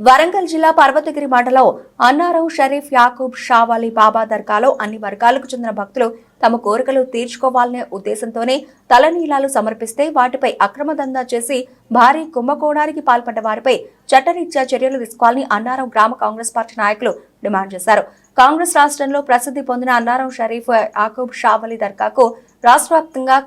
వరంగల్ జిల్లా పర్వతగిరి మండలం అన్నారం షరీఫ్ యాకూబ్ షావాలి బాబా దర్గాలో అన్ని వర్గాలకు చెందిన భక్తులు తమ కోరికలు తీర్చుకోవాలనే ఉద్దేశంతోనే తలనీలాలు సమర్పిస్తే వాటిపై అక్రమ దందా చేసి భారీ కుంభకోణానికి పాల్పడ్డ వారిపై చట్టరీత్యా చర్యలు తీసుకోవాలని అన్నారం గ్రామ కాంగ్రెస్ పార్టీ నాయకులు డిమాండ్ చేశారు. కాంగ్రెస్ రాష్ట్రంలో ప్రసిద్ధి పొందిన అన్నారం షరీఫ్ యాకూబ్ షావలి దర్గాకు రాష్ట్ర వ్యాప్తంగా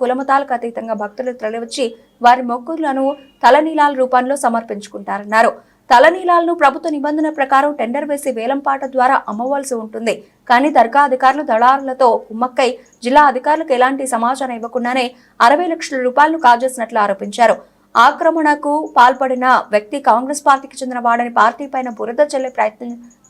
కులమతాలకు అతీతంగా భక్తులు తరలివచ్చి వారి మొక్కులను తలనీలాల రూపంలో సమర్పించుకుంటారన్నారు. తలనీలాలను ప్రభుత్వ నిబంధన ప్రకారం టెండర్ వేసి వేలంపాట ద్వారా అమ్మవలసి ఉంటుంది. కానీ దర్గా అధికారులు దళారులతో కుమ్మక్కై జిల్లా అధికారులకు ఎలాంటి సమాచారం ఇవ్వకుండానే అరవై లక్షల రూపాయలను కాజేసినట్లు ఆరోపించారు. ఆక్రమణకు పాల్పడిన వ్యక్తి కాంగ్రెస్ పార్టీకి చెందిన వాడని పార్టీ పైన బురద చల్లే ప్రయత్నం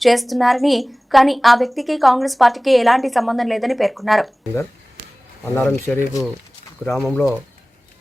చేస్తున్నారని కానీ ఆ వ్యక్తికి కాంగ్రెస్ పార్టీకి ఎలాంటి సంబంధం లేదని పేర్కొన్నారు. అన్నారం షరీఫ్ గ్రామంలో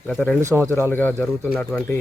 గత రెండు సంవత్సరాలుగా జరుగుతున్నటువంటి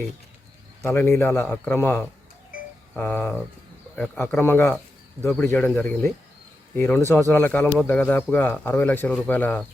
తలనీలాల అక్రమ అక్రమంగా దోపిడీ చేయడం జరిగింది. ఈ రెండు సంవత్సరాల కాలంలో దాదాపుగా అరవై లక్షల రూపాయల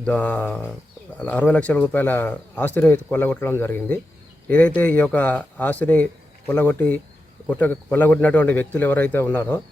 దా- అరవై లక్షల రూపాయల ఆస్తిని కొల్లగొట్టడం జరిగింది. ఏదైతే ఈ యొక్క ఆస్తిని కొల్లగొట్టి కొట్ట కొల్లగొట్టినటువంటి వ్యక్తులు ఎవరైతే ఉన్నారో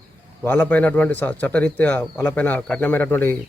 వాళ్ళపైనటువంటి చట్టరీత్యా వాళ్ళపైన కఠినమైనటువంటి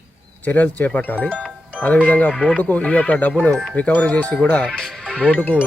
చర్యలు చేపట్టాలి. అదేవిధంగా బోర్డుకు ఈ యొక్క డబ్బును రికవరీ చేసి కూడా బోర్డుకు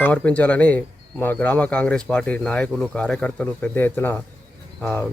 సమర్పించాలని మా గ్రామ కాంగ్రెస్ పార్టీ నాయకులు కార్యకర్తలు పెద్ద ఎత్తున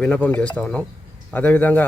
విన్నపం చేస్తూ ఉన్నాం. అదేవిధంగా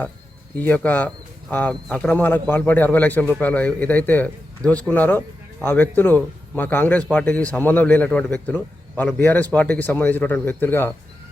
ఈ యొక్క అక్రమాలకు పాల్పడి అరవై లక్షల రూపాయలు ఏదైతే దోచుకున్నారో ఆ వ్యక్తులు మా కాంగ్రెస్ పార్టీకి సంబంధం లేనటువంటి వ్యక్తులు వాళ్ళు బీఆర్ఎస్ పార్టీకి సంబంధించినటువంటి వ్యక్తులుగా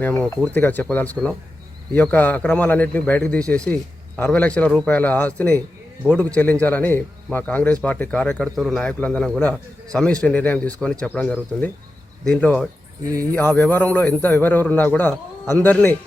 మేము పూర్తిగా చెప్పదలుచుకున్నాం. ఈ యొక్క అక్రమాలన్నింటినీ బయటకు తీసేసి అరవై లక్షల రూపాయల ఆస్తిని బోర్డుకు చెల్లించాలని మా కాంగ్రెస్ పార్టీ కార్యకర్తలు నాయకులందరం కూడా సమిష్టి నిర్ణయం తీసుకొని చెప్పడం జరుగుతుంది. దీంట్లో ఈ ఆ వ్యవహారంలో ఎంత ఎవరెవరున్నా కూడా అందరినీ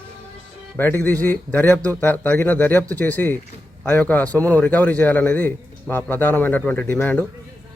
బయటికి తీసి దర్యాప్తు త- తగిన దర్యాప్తు చేసి ఆ యొక్క సొమ్మును రికవరీ చేయాలనేది మా ప్రధానమైనటువంటి డిమాండ్.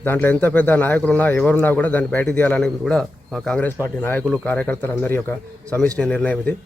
దాంట్లో ఎంత పెద్ద నాయకులున్నా ఎవరున్నా కూడా దాన్ని బయటకు తీయాలనేది కూడా మా కాంగ్రెస్ పార్టీ నాయకులు కార్యకర్తలు అందరి యొక్క సమిష్టి నిర్ణయం ఇది.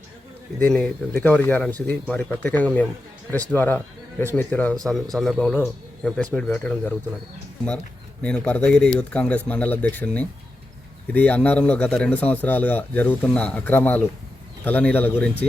దీన్ని రికవరీ చేయాలనేది మరి ప్రత్యేకంగా మేము ప్రెస్ ద్వారా ప్రెస్ మీట్ సంద- సందర్భంలో మేము ప్రెస్ మీట్ పెట్టడం జరుగుతున్నది. కుమార్ నేను పరదగిరి యూత్ కాంగ్రెస్ మండల అధ్యక్షుడిని. ఇది అన్నారంలో గత రెండు సంవత్సరాలుగా జరుగుతున్న అక్రమాలు తలనీలల గురించి.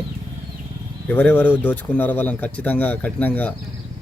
ఎవరెవరు దోచుకున్నారో వాళ్ళని ఖచ్చితంగా కఠినంగా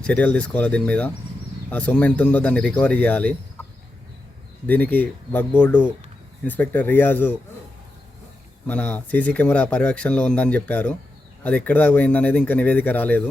చర్యలు తీసుకోవాలి దీని మీద. ఆ సొమ్ము ఎంత ఉందో దాన్ని రికవరీ చేయాలి. దీనికి బగ్ బోర్డు ఇన్స్పెక్టర్ రియాజు మన సీసీ కెమెరా పర్యవేక్షణలో ఉందని చెప్పారు. అది ఎక్కడ దాకా పోయిందనేది ఇంకా నివేదిక రాలేదు.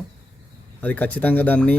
అది ఖచ్చితంగా దాన్ని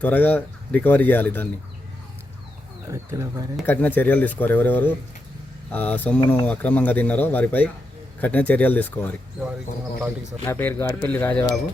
త్వరగా రికవరీ చేయాలి దాన్ని. కఠిన చర్యలు తీసుకోవాలి ఎవరెవరు సొమ్మును అక్రమంగా తిన్నారో వారిపై కఠిన చర్యలు తీసుకోవాలి. నా పేరు గాడిపల్లి రాజబాబు.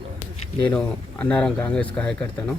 నేను అన్నారం కాంగ్రెస్ కార్యకర్తను.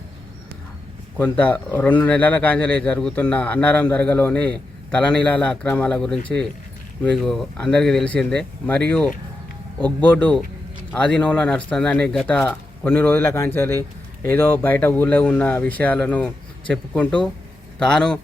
కొంత రెండు నెలల కాంచెలి జరుగుతున్న అన్నారం దర్గలోని తలనీలాల అక్రమాల గురించి మీకు అందరికీ తెలిసిందే. మరియు ఒగ్బోర్డు ఆధీనంలో నడుస్తుందని గత కొన్ని రోజుల కాంచెలి ఏదో బయట ఊళ్ళో ఉన్న విషయాలను చెప్పుకుంటూ తాను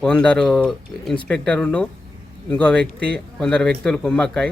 కొందరు ఇన్స్పెక్టరును ఇంకో వ్యక్తి కొందరు వ్యక్తులు కుమ్మక్కై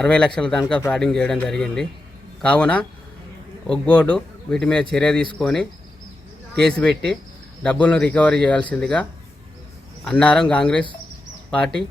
అరవై లక్షల దానికా ఫ్రాడింగ్ చేయడం జరిగింది. కావున ఒగ్గోడు వీటి మీద చర్య తీసుకొని కేసు పెట్టి డబ్బులను రికవరీ చేయాల్సిందిగా అన్నారం కాంగ్రెస్ పార్టీ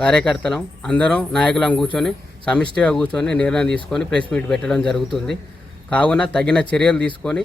కార్యకర్తలం అందరం నాయకులం కూర్చొని సమిష్టిగా కూర్చొని నిర్ణయం తీసుకొని ప్రెస్ మీట్ పెట్టడం జరుగుతుంది. కావున తగిన చర్యలు తీసుకొని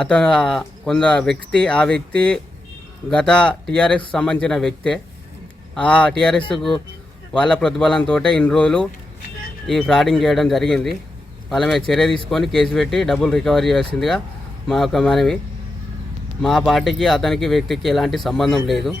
అత కొంత వ్యక్తి ఆ వ్యక్తి గత టీఆర్ఎస్ సంబంధించిన వ్యక్తే. ఆ టీఆర్ఎస్కు వాళ్ళ ప్రతిఫలంతో ఇన్ని రోజులు ఈ ఫ్రాడింగ్ చేయడం జరిగింది. వాళ్ళ మీద చర్య తీసుకొని కేసు పెట్టి డబ్బులు రికవరీ చేయాల్సిందిగా మా యొక్క మనవి. మా పార్టీకి అతనికి వ్యక్తికి ఎలాంటి సంబంధం లేదు.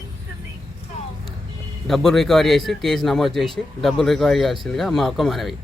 డబ్బులు రికవరీ చేసి కేసు నమోదు చేసి డబ్బులు రికవరీ చేయాల్సిందిగా మా యొక్క మనవి.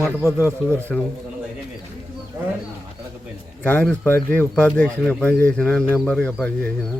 మొట్టమొదటి సుదర్శనం. కాంగ్రెస్ పార్టీ ఉపాధ్యక్షునిగా పనిచేసిన నెంబర్గా పనిచేసిన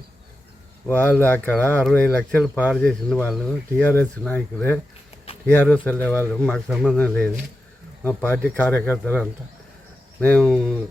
వాళ్ళు అక్కడ అరవై లక్షలు పాడు చేసిన వాళ్ళు టీఆర్ఎస్ నాయకులే. టీఆర్ఎస్ వెళ్ళే వాళ్ళు మాకు సంబంధం లేదు. మా పార్టీ కార్యకర్తలు అంతా. మేము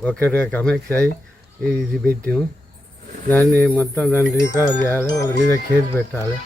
ఒకటిగా కనెక్ట్ అయ్యి ఇది పెట్టాము దాన్ని మొత్తం దాన్ని రికార్డ్ చేయాలి వాళ్ళ మీద కేసు పెట్టాలి.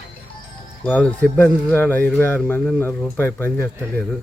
వాళ్ళు సిబ్బంది కూడా ఇరవై ఆరు మంది రూపాయి పని చేస్తలేరు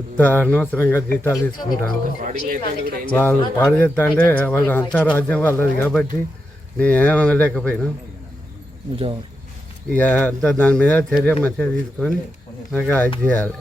ఉత్త అనవసరంగా జీతాలు తీసుకుంటాను వాళ్ళు పాడు చేస్తా అంటే వాళ్ళు అంతా రాజ్యం వాళ్ళది కాబట్టి మేము ఏమనలేకపోయినాం. ఇక అంతా దాని మీద చర్య మంచిగా తీసుకొని నాకు అది చేయాలి